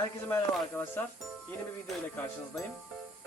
arkadaşlar. Yeni bir video ile karşınızdayım.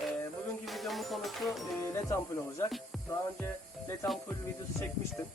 Ee, bugünkü videomun konusu e, led ampul olacak. Daha önce led ampul videosu çekmiştim.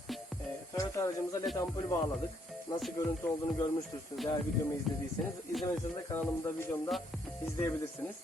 Ee, Toyota aracımıza led ampul bağladık. Nasıl görüntü olduğunu görmüştürsünüz eğer videomu izlediyseniz. İzlemediyseniz de kanalımda videomda izleyebilirsiniz.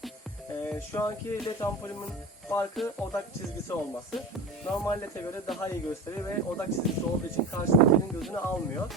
Ee, şu anki led ampulümün farkı odak çizgisi olması. Normal led'e göre daha iyi gösterir ve odak çizgisi olduğu için karşıdakinin gözünü almıyor.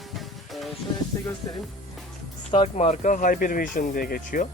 Ee, şöyle size göstereyim. Stark marka Hyper Vision diye geçiyor.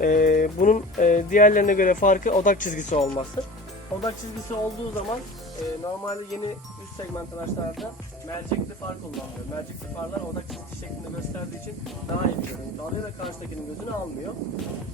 Ee, bunun e, diğerlerine göre farkı odak çizgisi olması. Odak çizgisi olduğu zaman e, normalde yeni üst segment araçlarda mercekli far kullanılıyor. Mercekli farlar odak çizgisi şeklinde gösterdiği için daha iyi bir görüntü alıyor ve karşıdakinin gözünü almıyor.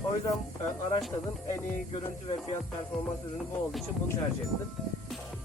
O yüzden e, araçladım. En iyi görüntü ve fiyat performans ürünü bu olduğu için bunu tercih ettim.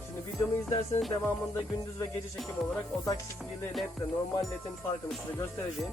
Şimdi videomu izlerseniz devamında gündüz ve gece çekim olarak odak çizgili led ile normal led'in farkını size göstereceğim.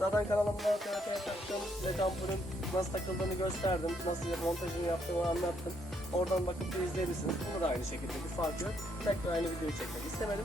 Zaten kanalımda TRT'ye taktığım led ampulün nasıl takıldığını gösterdim. Nasıl montajını yaptığımı anlattım. Oradan bakıp da izleyebilirsiniz. Bunu da aynı şekilde bir fark yok. Tekrar aynı videoyu çekmek istemedim.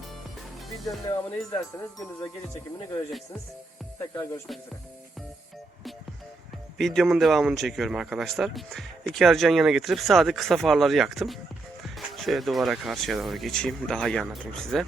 Videonun devamını izlerseniz gündüz ve gece çekimini göreceksiniz. Tekrar görüşmek üzere. Videomun devamını çekiyorum arkadaşlar. İki aracı yan yana getirip sade kısa farları yaktım. Şöyle duvara karşıya doğru geçeyim. Daha iyi anlatayım size.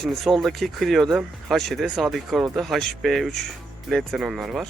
Şimdi soldaki Clio'da H7, sağdaki Corolla'da HB3 LED xenonlar var.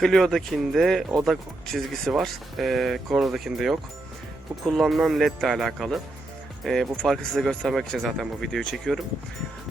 Clio'dakinde odak çizgisi var. E, Corolla'dakinde yok. Bu kullanılan LED ile alakalı. E, bu farkı size göstermek için zaten bu videoyu çekiyorum.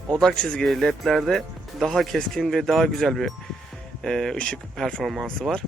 Odak çizgili LED'lerde daha keskin ve daha güzel bir e, ışık performansı var.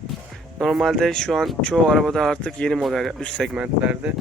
Normalde şu an çoğu arabada artık yeni model üst segmentlerde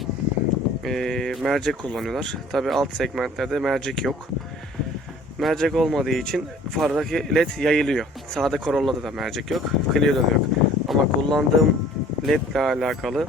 e, mercek kullanıyorlar. Tabi alt segmentlerde mercek yok. Mercek olmadığı için fardaki led yayılıyor. Sağda Corolla'da da mercek yok. Clio'da da yok. Ama kullandığım led ile alakalı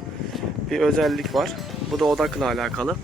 bir özellik var. Bu da odakla alakalı.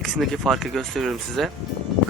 İkisindeki farkı gösteriyorum size.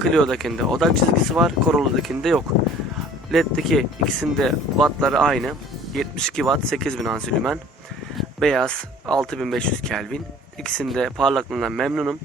Clio'dakinde odak çizgisi var. Corolla'dakinde yok. LED'deki ikisinde wattları aynı. 72 watt 8000 ansilümen. Beyaz 6500 Kelvin. İkisinde parlaklığından memnunum.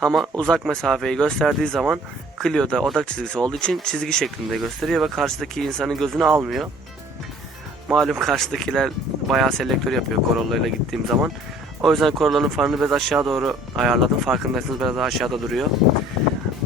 Ama uzak mesafeyi gösterdiği zaman Clio'da odak çizgisi olduğu için çizgi şeklinde gösteriyor ve karşıdaki insanın gözünü almıyor. Malum karşıdakiler bayağı selektör yapıyor Corolla ile gittiğim zaman. O yüzden Corolla'nın farını biraz aşağı doğru ayarladım. Farkındaysanız biraz daha aşağıda duruyor.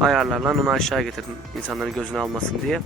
Ayarlarla onu aşağı getirdim insanların gözünü almasın diye.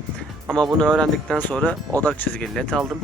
Ama bunu öğrendikten sonra odak çizgili led aldım.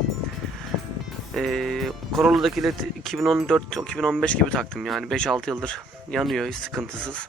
Ee, Corolla'daki led 2014-2015 gibi taktım yani 5-6 yıldır yanıyor sıkıntısız.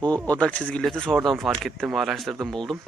Bu odak çizgili ledi sonradan fark ettim ve araştırdım buldum.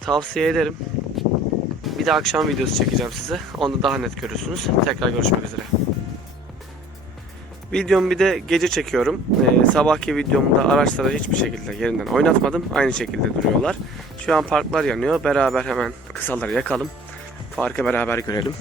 Tavsiye ederim. Bir de akşam videosu çekeceğim size. Onu daha net görürsünüz. Tekrar görüşmek üzere. Videomu bir de gece çekiyorum. Ee, sabahki videomda araçları hiçbir şekilde yerinden oynatmadım. Aynı şekilde duruyorlar. Şu an parklar yanıyor. Beraber hemen kısaları yakalım. Farkı beraber görelim.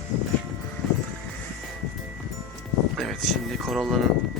Evet şimdi Corolla'nın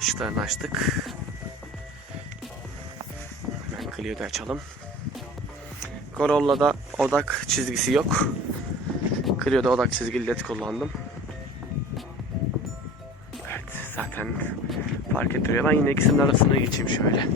ışıklarını açtık. Hemen Clio'da açalım. Corolla'da odak çizgisi yok. Clio'da odak çizgili led kullandım. Evet zaten fark ettiriyor. Ben yine ikisinin arasına geçeyim şöyle.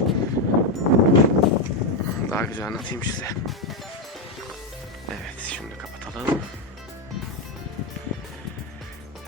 Daha güzel anlatayım size. Evet şimdi kapatalım.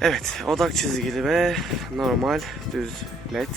Evet odak çizgili ve normal düz led.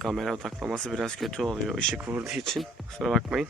Kamera odaklaması biraz kötü oluyor ışık vurduğu için. Kusura bakmayın.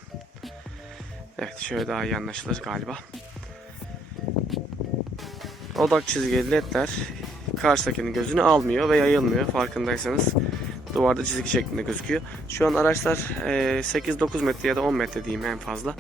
Evet şöyle daha iyi anlaşılır galiba. Odak çizgili ledler karşıdakinin gözünü almıyor ve yayılmıyor farkındaysanız. Duvarda çizgi şeklinde gözüküyor. Şu an araçlar e, 8-9 metre ya da 10 metre diyeyim en fazla.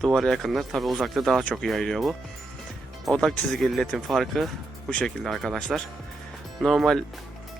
Duvara yakınlar. Tabi uzakta daha çok yayılıyor bu. Odak çizgili ledin farkı bu şekilde arkadaşlar. Normal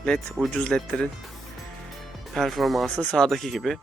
led ucuz ledlerin performansı sağdaki gibi.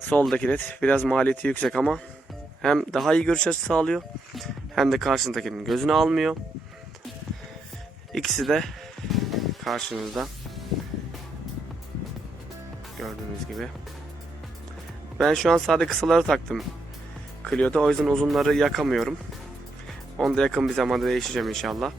Soldaki led biraz maliyeti yüksek ama hem daha iyi görüş açısı sağlıyor hem de karşındakinin gözünü almıyor. İkisi de karşınızda. Gördüğünüz gibi. Ben şu an sade kısaları taktım. Clio'da o yüzden uzunları yakamıyorum. Onu da yakın bir zamanda değişeceğim inşallah.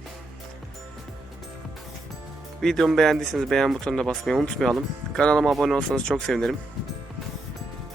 Videomu beğendiyseniz beğen butonuna basmayı unutmayalım. Kanalıma abone olsanız çok sevinirim.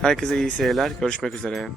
Herkese iyi seyirler. Görüşmek üzere.